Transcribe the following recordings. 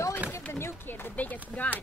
Always give the new kid the biggest gun.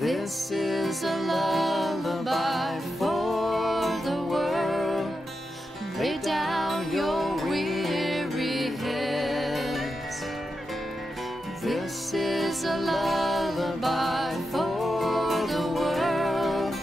This is a lullaby for the world. Lay down your weary heads. This is a lullaby for the world.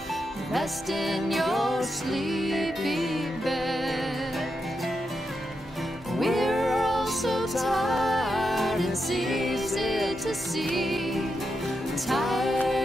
Rest in your sleepy bed. We're all so tired, it's easy to see. Tired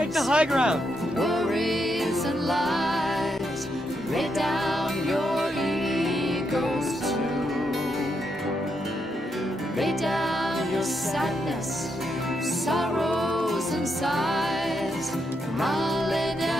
Take the high ground. worries and lies. Lay down your egos too. Lay down your sadness, sorrows and sighs. And I'll lay down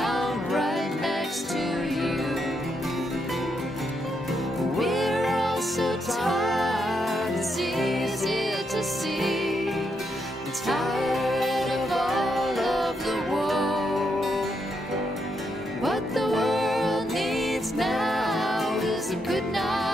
a good night's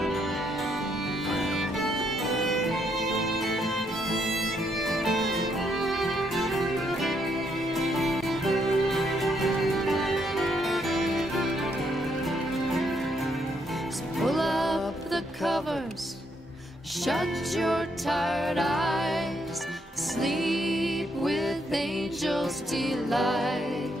shut your tired eyes, sleep with angels' delight.